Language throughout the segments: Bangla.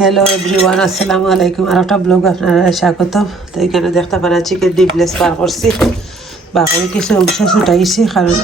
হ্যালো এভরিওয়ান আসসালামু আলাইকুম আর একটা ব্লগ আপনারা স্বাগতম। তো এখানে দেখতে পারা চিকেন ডিপলেস বার করছি। বার করে কিছু অংশ ছুটাইছি কারণ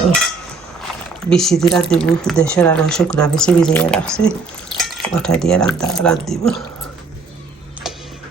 বেশি দিয়ে রান্ধিব দেশের রান্না শুকনা বেশি ভিজিয়ে রাখছি। ওটা দিয়ে রান্ধা রান্ধিব।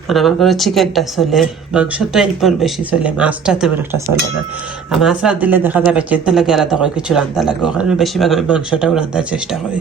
আর আমার ঘরে চিকেনটা চলে। মাংসটা এরপর বেশি চলে। মাছটা তেমন একটা চলে না। আর মাছ রাঁধিলে দেখা যাবে চিনতে লাগে আলাদা করে কিছু রান্না লাগে। ওখানে বেশিরভাগ আমি মাংসটাও রান্ধার চেষ্টা করি।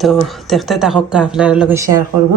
তো দেখতে থাকুক আপনার লগে শেয়ার করব।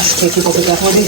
আজকে করি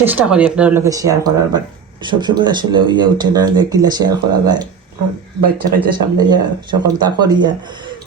চেষ্টা করি আপনার লোকে শেয়ার করার বাট সবসময় আসলে ইয়ে উঠে না যে দেখিলে শেয়ার করা যায়। বাচ্চা কাচ্চা সামনে যা সকল তা করিয়া,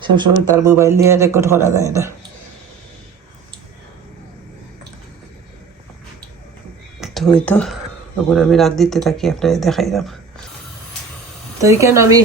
সবসময় তার মোবাইল নিয়ে রেকর্ড করা যায় না। তো ওই তো এখন আমি রাত দিতে থাকি আপনাদের দেখাইলাম। তো এইখানে আমি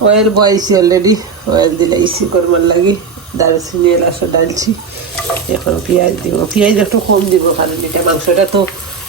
অয়েল বয়েছি অলরেডি অয়েল দিলে ইসি করবার লাগি দারচিনি এলাচ ডালছি এখন পেঁয়াজ দিব পেঁয়াজ একটু কম দিব কারণ এটা মাংসটা তো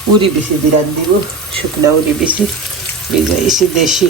উড়ি বেশি দিলাম দিব শুকনা উড়ি বেশি ভিজাইছি দেশি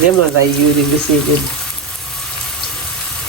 যে মজা এই উড়ি বেশি দিন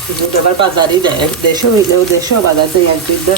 কিন্তু আবার বাজারই নাই দেশও হইলেও দেশও বাজার দিয়ে একদিন না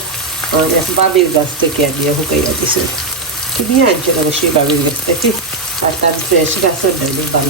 বাবির গাছ থেকে আনিয়ে হুকাইয়া দিছে কিনিয়ে আনছিল অবশ্যই বাবির গাছ থেকে তার ফ্রেশ গাছের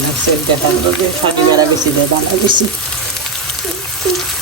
লাগছে দেখার মধ্যে পানি মেরা বেশি দেয় ভালো বেশি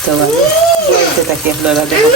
তো বলতে থাকি, আপনারা দেখুন।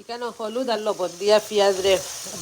এখানে হলুদ আর লবণ দিয়া পেঁয়াজ রে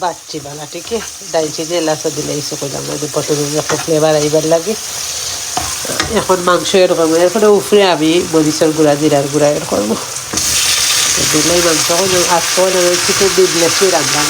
বাচ্ছি বালা, ঠিক দাইচিনি এলাচ দিলে ইসু করলাম পটলের একটা ফ্লেভার আইবার লাগে। এখন মাংস এরকম এরপরে উফরে আমি মরিচের গুঁড়া, জিরার গুঁড়া এর করব। তো দিলেই মাংস আজকে চিকেন দিবলেছি রান্নার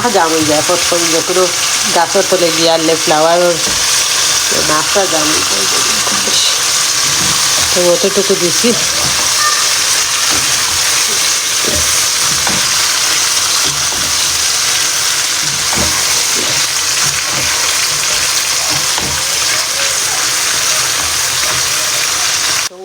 না জাম হয়ে যায় প্রথম যে কোনো গাছের তলে গিয়ে আনলে ফ্লাওয়ার নাকটা জাম যায় খুব বেশি তো অতটুকু দিছি।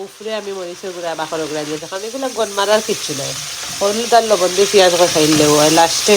উপরে আমি মরিচের গুঁড়া বাকর গুঁড়া দিয়ে দেখলাম এগুলো গন মারার কিচ্ছু নাই। হলুদ আর লবণ দিয়ে পেঁয়াজ খাইলেও হয়। লাস্টে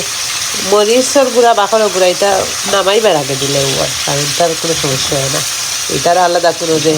মরিচের গুঁড়া বাকর গুঁড়া, এটা নামাইবার আগে দিলে হয় কারণ তার কোনো সমস্যা হয় না। এটার আলাদা কোনো যে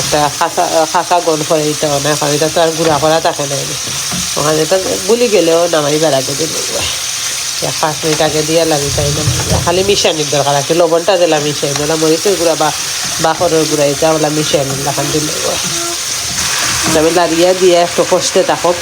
একটা খাসা খাসা গন করে না কারণ এটা তো আর গুঁড়া করা থাকে না ওখানে তো গুলি গেলেও নামাইবার আগে দিলেও হয় পাঁচ মিনিট আগে দিয়ে লাগি না? খালি মিশানির দরকার আছে লবণটা দিলাম মিশাই নিলাম মরিচের গুঁড়া বা বাকরের গুঁড়া, এটা ওলা মিশাই নিলাম হয় আমি লাড়িয়ে দিয়ে একটু কষতে থাকুক।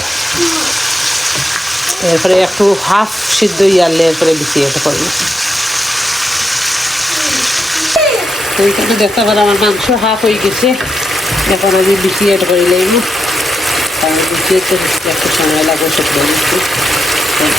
এরপরে একটু হাফ সিদ্ধ ইয়ারলে এরপরে বেশি এটা এইখানে দেখতে পারো আমার মাংস হাফ হয়ে গেছে। এখন আমি বেশি এড করে বেশি একটু সময় লাগবে মিষ্টি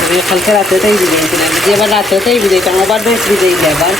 আমি কালকে রাতেটাই ভিজাইছিলাম আমি যে আবার রাতেটাই ভিজাইতাম আবার বেশ ভিজাই আবার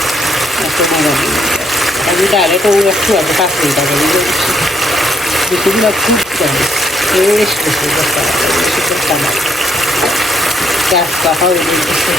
একটু মজা আমি ডাইরেক্ট ও একটু আছে পাঁচ মিনিট আগে বেশিগুলো খুব বেশি গ্যাস পাখা হয়ে গেছে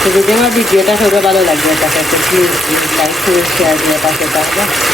তো যদি আমার ভিডিওটা সবাই ভালো লাগবে তাকে প্লিজ প্লিজ লাইক করে শেয়ার দিয়ে পাশে থাকবে বেশি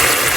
এমনি চিংড়ি দিয়ে ঝুল রাখি তো যে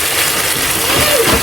বাংলা এখানে তো ইয়ে গেছে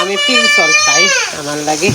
আমি পিঙ্ক সল খাই, আমার লাগে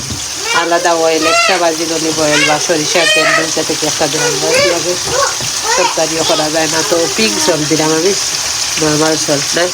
আলাদা অয়েল একটা বাজি অলিভ অয়েল বা সরিষার তেল দুইটা থেকে একটা দিলাম লাগে তরকারিও করা যায় না, তো পিঙ্ক সল দিলাম আমি। নর্মাল সল্ট নাই।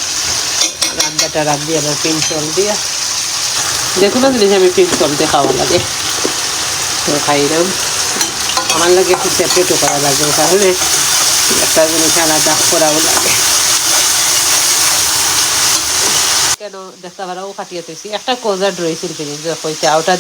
রান্নাটা রান্ধি আমার পিঙ্ক সল দিয়া। কোনো জিনিস আমি পিঙ্ক সল দিয়ে খাওয়া লাগে। তো খাইলাম। আমার লাগে একটু সেপারেটও করা লাগবে তাহলে একটা জিনিস আলাদা করাও লাগে। দেখতে পারা কাটিয়ে একটা ওটা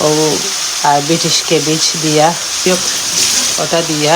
ও, আর ব্রিটিশ দিয়া ওটা দিয়া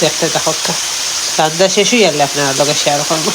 দেখতে শেষ হয়ে গেলে আপনার লগে শেয়ার করব।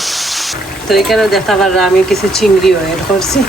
তো এখানে দেখা পারলাম আমি কিছু চিংড়ি ওয়ের করছি।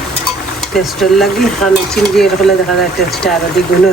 টেস্টের লাগি আমি চিংড়ি, এরকম দেখা যায় টেস্ট আরও দ্বিগুণ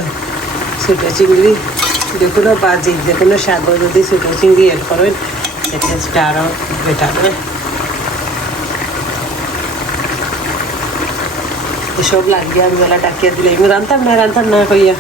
ছোটো চিংড়ি, যেকোনো বাজি যে কোনো শাকও যদি ছোটো চিংড়ি এড করেন টেস্টটা আরও বেটার এসব লাগিয়ে আমি বেলা ডাকিয়ে দিলে আমি রান্তাম না রান্তাম না কইয়া,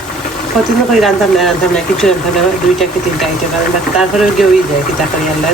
প্রতিদিন কই রান্তাম না রান্তাম না, কিছু রান্তাম না, দুইটা কি তিনটা আইটেম রান্তাম তারপরে গেই যায় কি তারপরে আল্লাহ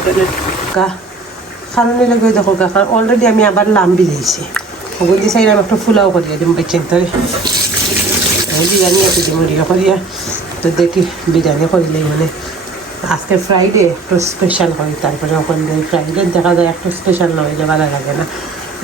গা খাওয়ানো লেগে দেখো গা অলরেডি আমি আবার লাম্বি দিয়েছি ওগুলো দিয়ে সাইড একটা ফুলাও করিয়া দিম বাচ্চেন তরে আমি বিরিয়ানি একটু দিম রিয়া করিয়া তো দেখি বিরিয়ানি করিলেই মানে আজকে ফ্রাইডে একটু স্পেশাল করি তারপরে ওখানে ফ্রাইডে দেখা যায় একটু স্পেশাল না হইলে ভালো লাগে না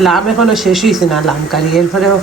লাম এখনও শেষ হয়েছে না লাম কারি এরপরেও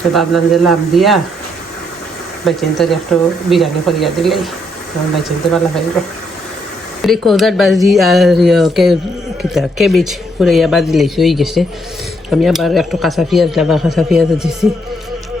তো ভাবলাম যে লাম দিয়া বেচেনতে একটু বিরিয়ানি করিয়া দিলেই বেচেনতে ভালো হইব কৌদার বাজি আর কেবিজ পুরাইয়া বাদ দিলেছি হয়ে গেছে আমি আবার একটু কাঁচা পেঁয়াজ আবার কাঁচা পেঁয়াজ দিছি।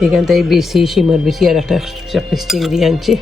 এখান থেকে বেশি, শিমর বেশি আর একটা এক পিস চিংড়ি আনছি।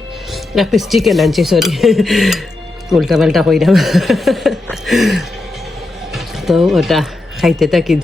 এক পিস আনছি সরি উল্টা পাল্টা কইরাম। তো ওটা খাইতে থাকি।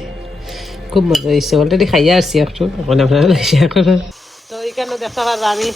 খুব মজা হয়েছে অলরেডি খাইয়া আসছি একটু। এখন আপনারা শেয়ার করুন তো এখানে দেখতে পারব আমি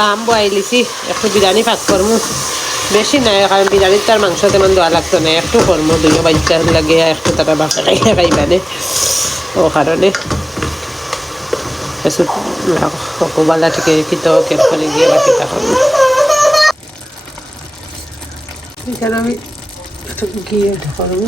লাম বয়াই লিছি। একটু বিরিয়ানি ভাত করব বেশি নাই, কারণ বিরিয়ানির তার মাংস তেমন দেওয়া লাগতো না। একটু করব দুটো বাচ্চা লাগে একটু তারা বাঁকা খাইয়া খাইবানে ও কারণে। okubala থেকে কিতো কেরফলে গিয়ে বাকিটা করব এখানে আমি একটু গিয়ে করব।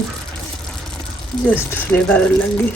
জাস্ট ফ্লেভারের লাগে।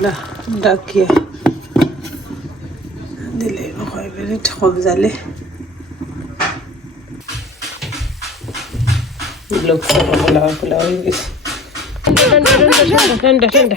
দিলাম এগুলা ডাকিয়ে দিলে কয় মিনিট কম জালে লোক পোলাও পোলাও হয়ে গেছে ঠান্ডা ঠান্ডা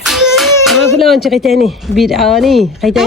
আমার পোলাও আনছে খাইতে বিরিয়ানি খাইতে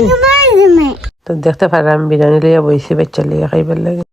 তো দেখতে পারলাম বিরিয়ানি লিয়া বইছে বাচ্চা লিয়া খাইবার লাগে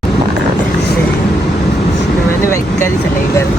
মানে বাইক গাড়ি চালাই গেল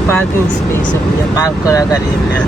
parking space ako niya. Park ko na galing na.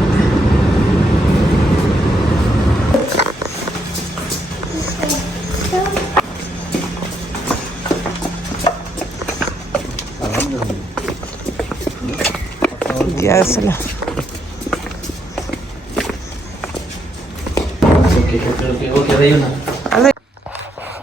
Yes, lah.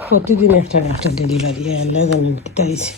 প্রতিদিন একটা একটা ডেলিভারি আল্লাহ জানেন কি তাইছে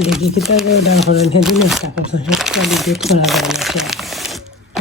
দেখি কি তার ওটা করেন সেদিন একটা করছেন সব ডেট করা যায় না সব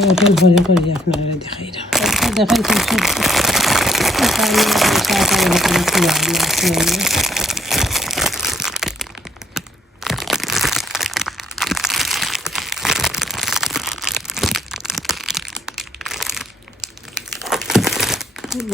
ওপেন করে করি আপনারা দেখাই দেখাই তো সব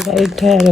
রাইট টায়ার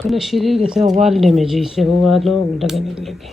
কোনো সিঁড়ির গেছে ওয়াল ড্যামেজ হয়েছে ওয়ালও লাগানোর লাগে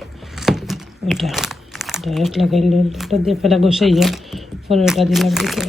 ওইটা ডাইরেক্ট লাগাইলে ওটা দিয়ে ফেলা গোসাইয়া পরে ওটা দিলাম দিতে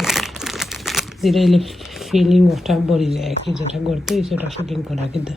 দিলে ফিলিং ওটা বড়ি যায়, কি যেটা করতে সেটা শুটিং করা কিন্তু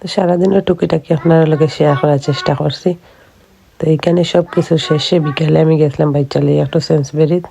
তো সারাদিনের টুকিটাকি আপনারা লগে শেয়ার করার চেষ্টা করছি। তো এইখানে সব কিছু শেষে বিকেলে আমি গেছিলাম বাইচালে একটু সেন্সবেরিত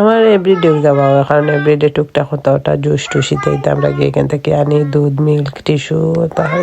আমার এভরিডে যাওয়া হয়, কারণ এভরিডে টুকটাক হতো, ওটা জুস টুসিতে আমরা গিয়ে এখান থেকে আনি, দুধ মিল্ক টিস্যু তাহার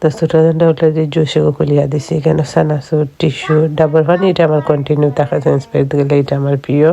তো স্টুডেন্ট অলরেডি জুসে খুলিয়া দিছি, এখানে সানাসুর টিস্যু, ডাবর পানি এটা আমার কন্টিনিউ থাকে সেন্সবেরিত গেলে এটা আমার প্রিয়।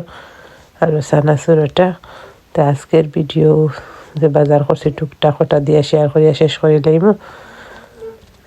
আর সানাসুর ওটা, তো আজকের ভিডিও যে বাজার করছি, টুকটাক ওটা দিয়ে শেয়ার করিয়া শেষ করে লাইম।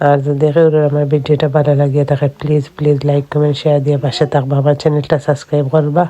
আর যদি দেখে আমার ভিডিওটা ভালো লাগিয়ে থাকে please please like comment share দিয়ে পাশে থাকবা, আমার চ্যানেলটা সাবস্ক্রাইব করবা।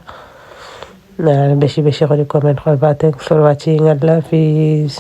আর বেশি বেশি করে কমেন্ট করবা। থ্যাংকস ফর ওয়াচিং আল্লাহ হাফিজ।